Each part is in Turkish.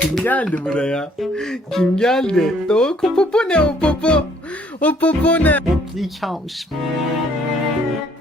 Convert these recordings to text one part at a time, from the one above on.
Kim geldi buraya? Kim geldi? O popo ne o popo? O popo ne? İyi ki.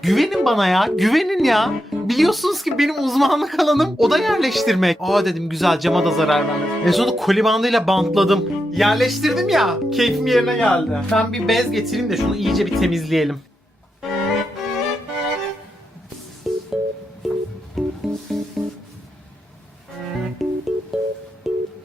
Güvenin bana ya. Güvenin ya. Biliyorsunuz ki benim uzmanlık alanım oda yerleştirmek. Aa dedim güzel cama da zarar vermez. En sonunda koli bandıyla bantladım. Yerleştirdim ya. Keyfim yerine geldi. Ben bir bez getireyim de şunu iyice bir temizleyelim.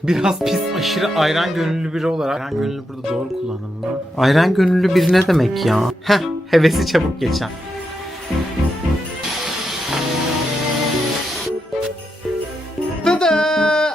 Biraz pis aşırı ayran gönüllü biri olarak Ayran gönüllü burada doğru kullanım mı? Ayran gönüllü biri ne demek ya? Heh hevesi çabuk geçen.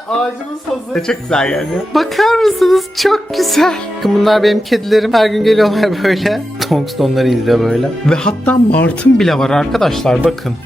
Ağacımız hazır. Çok güzel yani. Bakar mısınız? Çok güzel. Bunlar benim kedilerim. Her gün geliyorlar böyle. Tonks onları izliyor böyle. Ve hatta martım bile var arkadaşlar bakın.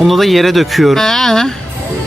Onu da yere döküyorum.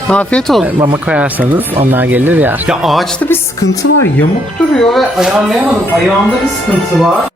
Afiyet olsun. Mama koyarsanız onlar gelir ya. Ya ağaçta bir sıkıntı var. Yamuk duruyor ve ayarlayamadım. Ayağımda bir sıkıntı var.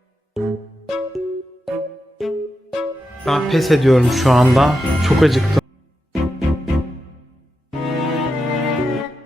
Ben pes ediyorum şu anda. Çok acıktım.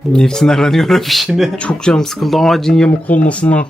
Nefsin aranıyor afişini. Çok canım sıkıldı ağacın yamuk olmasına.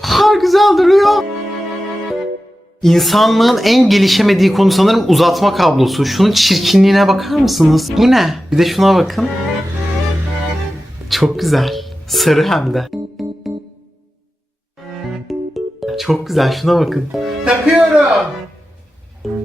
Ha güzel duruyor. İnsanlığın en gelişemediği konu sanırım uzatma kablosu. Şunun çirkinliğine bakar mısınız? Bu ne? Bir de şuna bakın. Çok güzel. Sarı hem de. Çok güzel. Şuna bakın. Takıyorum.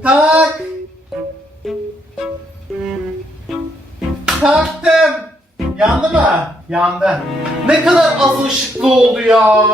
Tak. Taktım. Yandı mı? Yandı. Ne kadar az ışıklı oldu ya.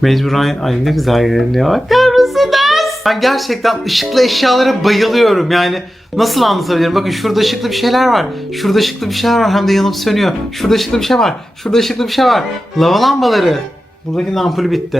Mecburen ay ne güzel görünüyor. Bakar mısınız? Ben gerçekten ışıklı eşyalara bayılıyorum. Yani nasıl anlatabilirim? Bakın şurada ışıklı bir şeyler var. Şurada ışıklı bir şeyler var hem de yanıp sönüyor. Şurada ışıklı bir şey var. Şurada ışıklı bir şey var. Lava lambaları. Buradaki ampulü bitti.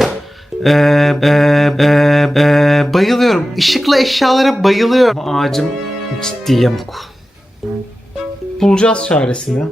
Ee, e, e, e, bayılıyorum. Işıklı eşyalara bayılıyorum. Ağacım ciddi yamuk. Bulacağız çaresini.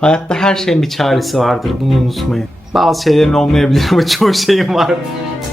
Hayatta her şeyin bir çaresi vardır. Bunu unutmayın. Bazı şeylerin olmayabilir ama çoğu şeyin vardır.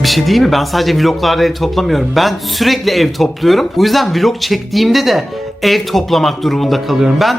Bir şey değil mi? Ben sadece vloglarda ev toplamıyorum. Ben sürekli ev topluyorum. O yüzden vlog çektiğimde de ev toplamak durumunda kalıyorum. Ben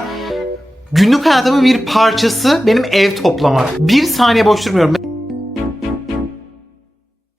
günlük hayatımın bir parçası benim ev toplamak. Bir saniye boş durmuyorum.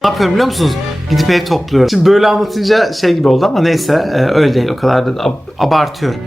Ne yapıyorum biliyor musunuz? Gidip ev topluyorum. Şimdi böyle anlatınca şey gibi oldu ama neyse e, öyle değil. O kadar da ab- abartıyorum.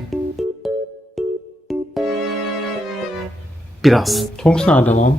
Biraz. Tonks nerede lan?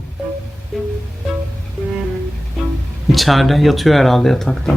İçeride yatıyor herhalde yatakta.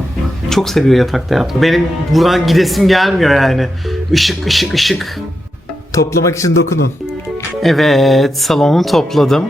Çok seviyor yatakta yatmayı. Benim buradan gidesim gelmiyor yani. Işık ışık ışık. Toplamak için dokunun. Evet salonu topladım.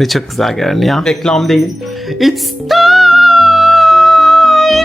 Ve çok güzel görünüyor. Reklam değil. It's time!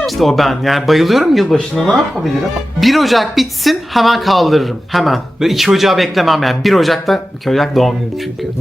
İşte o ben. Yani bayılıyorum yılbaşına ne yapabilirim? 1 Ocak bitsin hemen kaldırırım. Hemen. Böyle 2 Ocağı beklemem yani. 1 Ocak'ta 2 Ocak doğum günüm çünkü.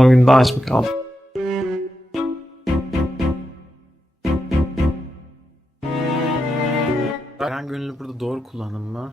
son günde aç mı kaldım? Herhangi ünlü burada doğru kullanım mı?